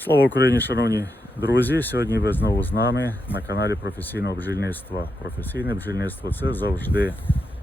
Слава Україні, шановні друзі! Сьогодні ви знову з нами на каналі професійного бджільництва. Професійне бджільництво це завжди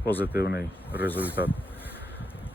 позитивний результат.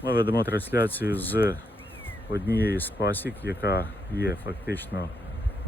Ми ведемо трансляцію з однієї з пасік, яка є фактично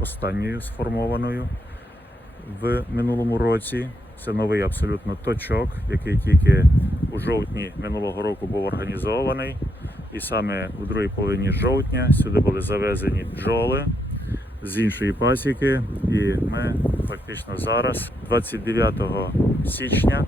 останньою сформованою в минулому році. Це новий абсолютно точок, який тільки у жовтні минулого року був організований. І саме у другій половині жовтня сюди були завезені бджоли з іншої пасіки. І ми фактично зараз, 29 січня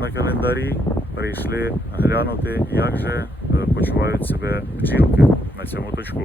на календарі, прийшли глянути, як же е, почувають себе бджілки на цьому точку.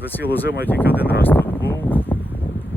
За цілу зиму я тільки один раз тут був.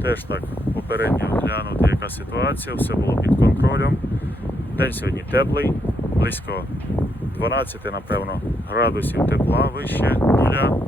Теж так попередньо глянути, яка ситуація, все було під контролем. День сьогодні теплий, близько 12, напевно, градусів тепла вище нуля.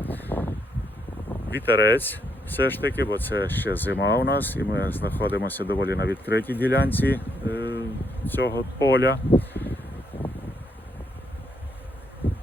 Вітерець все ж таки, бо це ще зима у нас, і ми знаходимося доволі на відкритій ділянці е, цього поля.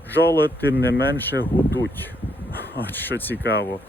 Бджоли, тим не менше, гудуть. От що цікаво.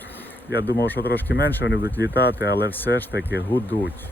Я думав, що трошки менше вони будуть літати, але все ж таки гудуть,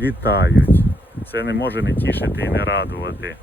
літають. Це не може не тішити і не радувати.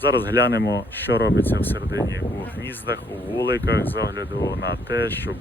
Зараз глянемо, що робиться всередині у гніздах, у вуликах з огляду на те, щоб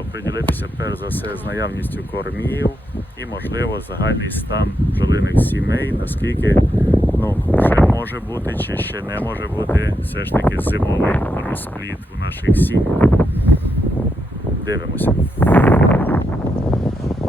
оприділитися перш за все з наявністю кормів і, можливо, загальний стан бджолиних сімей, наскільки ну, вже може бути чи ще не може бути все ж таки зимовий розплід у наших сім'ях. Дивимося.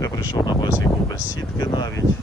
Я прийшов на пасіку без сітки навіть,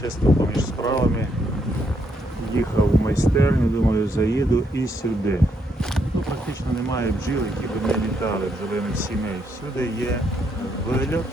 чисто поміж справами. Їхав в майстерню, думаю, заїду і сюди. Ну, практично немає бджіл, які б не літали бджолиних сімей. Всюди є вильот.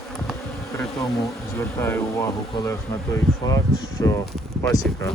При тому звертаю увагу колег на той факт, що пасіка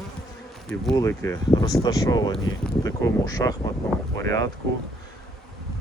і вулики розташовані в такому шахматному порядку,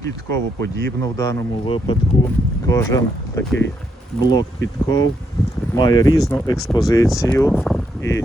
підковоподібно в даному випадку. Кожен такий блок підков має різну експозицію і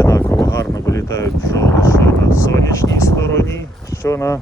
одинаково гарно вилітають бджоли, що на сонячній стороні, що на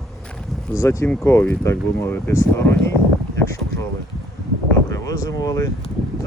затінковій, так би мовити, стороні. Якщо бджоли добре визимували,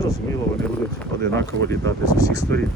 зрозуміло, вони будуть одинаково літати з усіх сторін.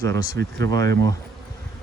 Зараз відкриваємо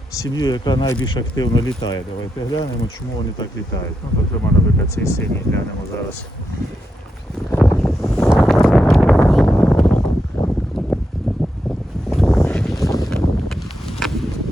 сім'ю, яка найбільш активно літає. Давайте глянемо, чому вони так літають. Ну, зокрема, наприклад, цей синій глянемо зараз.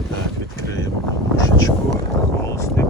Так, відкриємо пушечку, холстик.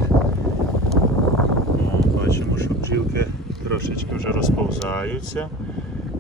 О, Бачимо, що бджілки трошечки вже розповзаються,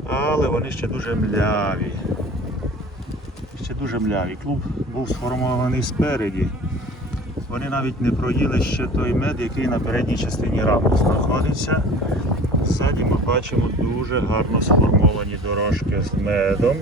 але вони ще дуже мляві. Ще дуже мляві. Клуб був сформований спереді. Вони навіть не проїли ще той мед, який на передній частині рамок знаходиться. Ззаді ми бачимо дуже гарно сформовані дорожки з медом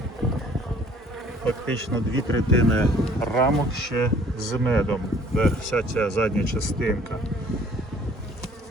фактично дві третини рамок ще з медом, верх, вся ця задня частинка.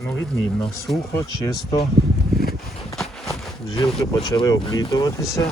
Ну, відмінно, сухо, чисто. Жилки почали облітуватися.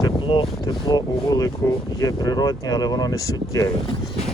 Тепло, тепло у вулику є природнє, але воно не суттєве.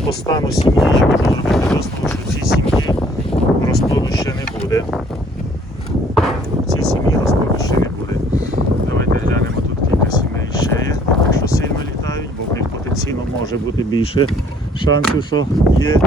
По стану сім'ї я можу зробити висновок, що в цій сім'ї розплоду ще не буде. В цій сім'ї розплоду ще не буде. Давайте глянемо тут кілька сімей ще є, що сильно літають, бо в них потенційно може бути більше шансів, що є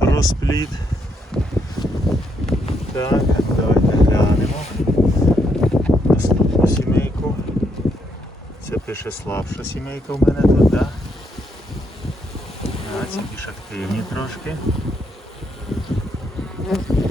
розплід. Так, давайте глянемо. Наступну сімейку. Це пише слабша сімейка в мене тут, так? А, ці більш активні трошки.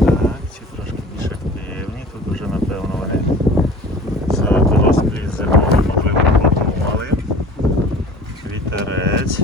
Так, ці трошки більш активні. Тут вже напевно вони за розплід зимовий, можливо, подумали. Вітерець.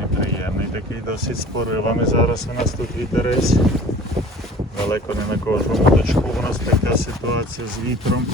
Неприємний такий досить з поривами. Зараз у нас тут вітерець. Далеко не на кожному точку у нас така ситуація з вітром.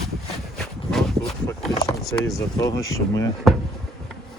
Ну, тут фактично це із-за того, що ми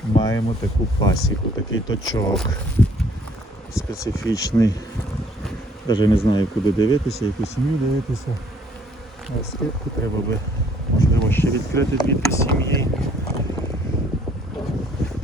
маємо таку пасіку, такий точок специфічний. Навіть не знаю, куди дивитися, яку сім'ю дивитися. На скидку треба би, можливо, ще відкрити дві сім'ї.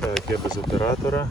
Так, я без оператора.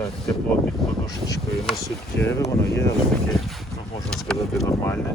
Так, тепло під подушечкою не суттєве, воно є, але таке, можна сказати, нормальне.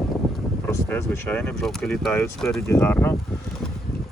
Просте, звичайне, бджолки літають спереді гарно.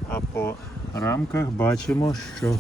А по рамках бачимо, що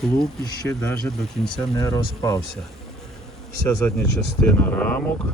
клуб іще навіть до кінця не розпався. Вся задня частина рамок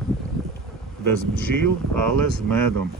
без бджіл, але з медом.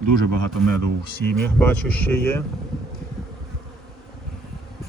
Дуже багато меду у сім'ях бачу ще є.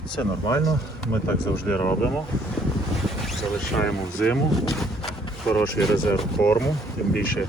Це нормально, ми так завжди робимо. Залишаємо в зиму. Хороший резерв корму, тим більше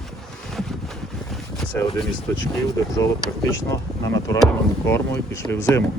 це один із точків, де бджоли практично на натуральному корму і пішли в зиму.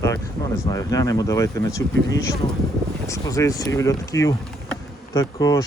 Так, ну не знаю, глянемо давайте на цю північну експозицію льотків також,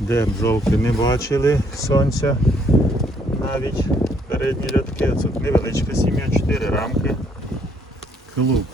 де бджолки не бачили сонця навіть передні льотки. Це невеличка сім'я, 4 рамки. Клуб,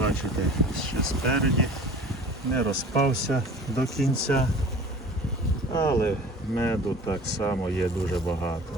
бачите, ще спереді, не розпався до кінця, але меду так само є дуже багато.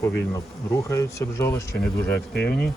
Повільно рухаються бджоли, ще не дуже активні.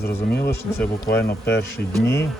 Зрозуміло, що це буквально перші дні.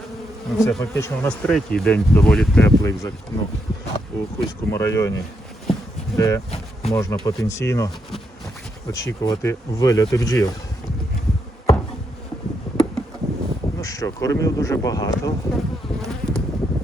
Ну, це фактично у нас третій день доволі теплий ну, у Хуському районі, де можна потенційно очікувати вильоти бджіл. Ну що, кормів дуже багато.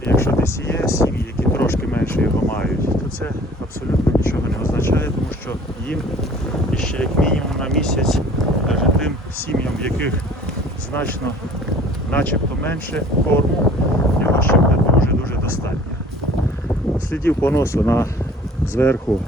Якщо десь є сім'ї, які трошки менше його мають, то це абсолютно нічого не означає, тому що їм іще як мінімум на місяць, навіть тим сім'ям, в яких значно начебто менше корму, його ще буде дуже-дуже достатньо. Слідів поносу на зверху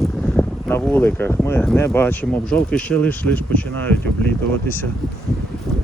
на вуликах ми не бачимо. Бджолки ще лиш лиш починають облітуватися.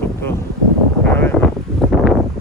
Тобто, реально,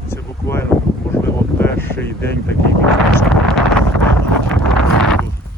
це буквально, можливо, перший день такий більш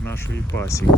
нашої пасіки.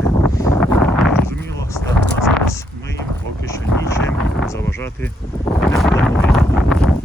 Зрозуміло, стан на зараз ми їм поки що нічим заважати не плануємо.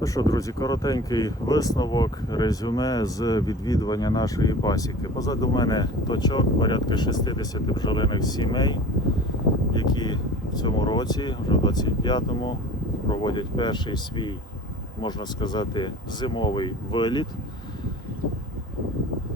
Ну що, друзі, коротенький висновок, резюме з відвідування нашої пасіки. Позаду мене точок, порядка 60 бджолиних сімей, які в цьому році, вже в 25-му, проводять перший свій, можна сказати, зимовий виліт.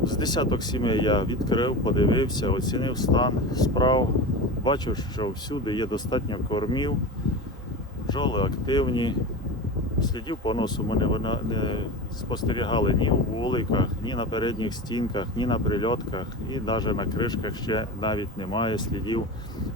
З десяток сімей я відкрив, подивився, оцінив стан справ. Бачу, що всюди є достатньо кормів, бджоли активні. Слідів поносу ми не, не спостерігали ні у вуликах, ні на передніх стінках, ні на прильотках, і навіть на кришках ще навіть немає слідів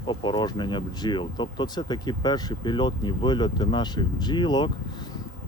опорожнення бджіл. Тобто це такі перші пільотні вильоти наших бджілок,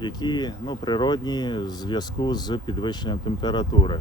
які ну, природні в зв'язку з підвищенням температури.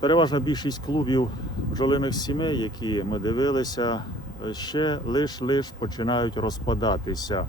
Переважна більшість клубів бджолиних сімей, які ми дивилися, ще лиш-лиш починають розпадатися.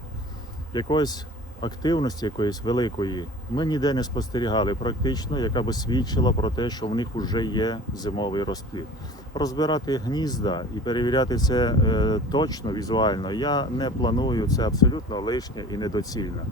Якоїсь активності, якоїсь великої, ми ніде не спостерігали практично, яка би свідчила про те, що в них вже є зимовий розплід. Розбирати гнізда і перевіряти це е, точно візуально я не планую, це абсолютно лишнє і недоцільно.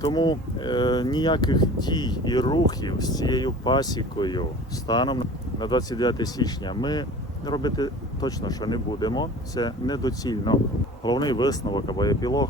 Тому е, ніяких дій і рухів з цією пасікою станом на 29 січня ми робити точно що не будемо. Це недоцільно. Головний висновок або епілог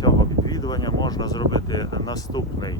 цього відвідування можна зробити наступний.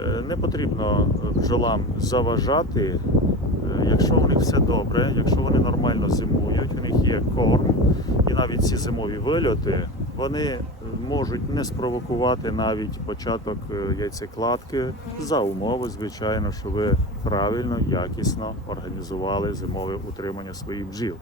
Е, Не потрібно бджолам заважати, е, якщо у них все добре, якщо вони нормально зимують, у них є корм, і навіть ці зимові вильоти вони можуть не спровокувати навіть початок е, яйцекладки за умови, звичайно, що ви правильно, якісно організували зимове утримання своїх бджіл.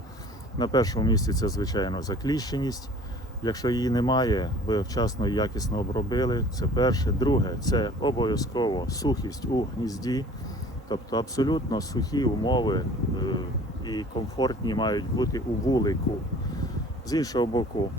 На першому місці це, звичайно, закліщеність. Якщо її немає, ви вчасно і якісно обробили. Це перше. Друге, це обов'язково сухість у гнізді, тобто абсолютно сухі умови е, і комфортні мають бути у вулику. З іншого боку,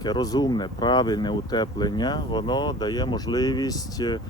таке розумне, правильне утеплення, воно дає можливість е,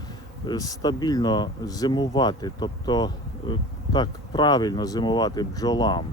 стабільно зимувати, тобто е, так правильно зимувати бджолам.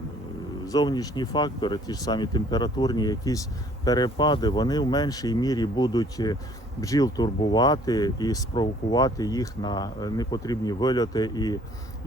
Зовнішні фактори, ті ж самі температурні, якісь перепади, вони в меншій мірі будуть е, бджіл турбувати і спровокувати їх на непотрібні вильоти і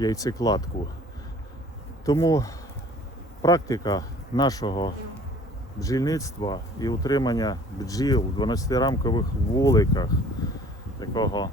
яйцекладку. Тому практика нашого бджільництва і утримання бджіл у 12-рамкових вуликах такого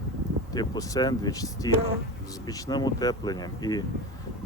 типу сендвіч стіл з бічним утепленням і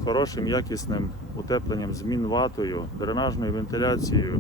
хорошим якісним утепленням з мінватою, дренажною вентиляцією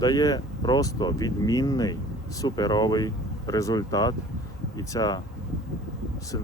дає просто відмінний суперовий результат. І ця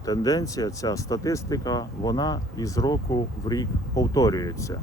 тенденція, ця статистика, вона із року в рік повторюється.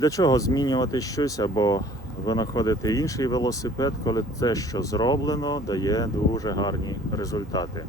Для чого змінювати щось або винаходити інший велосипед, коли те, що зроблено, дає дуже гарні результати.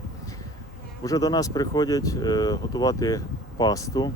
Уже до нас приходять е, готувати пасту.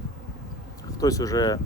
Хтось вже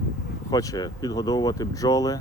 хоче підгодовувати бджоли,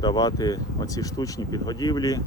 давати оці штучні підгодівлі.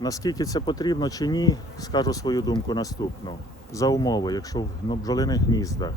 Наскільки це потрібно чи ні, скажу свою думку наступну. За умови, якщо в ну, бджолиних гніздах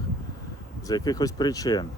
з якихось причин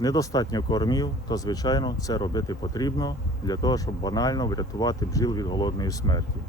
недостатньо кормів, то звичайно це робити потрібно для того, щоб банально врятувати бджіл від голодної смерті.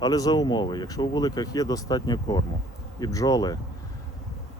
Але за умови, якщо у вуликах є достатньо корму і бджоли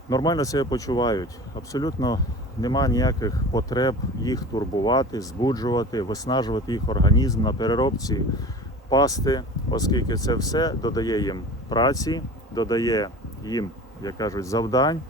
нормально себе почувають, абсолютно нема ніяких потреб їх турбувати, збуджувати, виснажувати їх організм на переробці пасти, оскільки це все додає їм праці, додає їм, як кажуть, завдань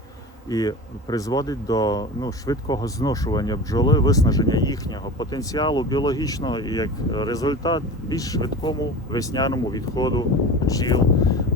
і призводить до ну, швидкого зношування бджоли, виснаження їхнього потенціалу біологічного і як результат більш швидкому весняному відходу бджіл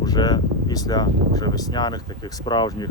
вже після вже весняних таких справжніх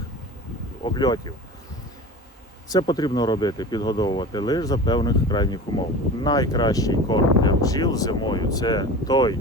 обльотів. Це потрібно робити, підгодовувати лише за певних крайніх умов. Найкращий корм для бджіл зимою це той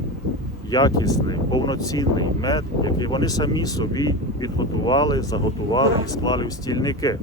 якісний, повноцінний мед, який вони самі собі підготували, заготували і склали в стільники.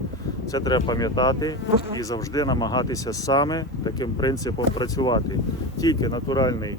Це треба пам'ятати і завжди намагатися саме таким принципом працювати. Тільки натуральний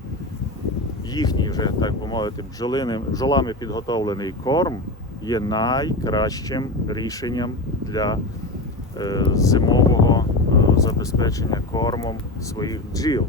їхній вже, так би мовити, бджолиним, бджолами підготовлений корм є найкращим рішенням для е, зимового е, забезпечення кормом своїх бджіл.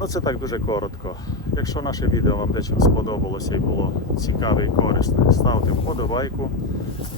Ну це так дуже коротко. Якщо наше відео вам дечим сподобалося і було цікаве і корисне, ставте вподобайку,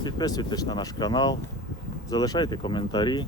підписуйтесь на наш канал, залишайте коментарі.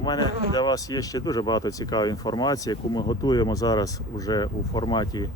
У мене для вас є ще дуже багато цікавої інформації, яку ми готуємо зараз уже у форматі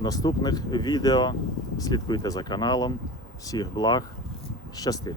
наступних відео. Слідкуйте за каналом. Всіх благ. Щасти!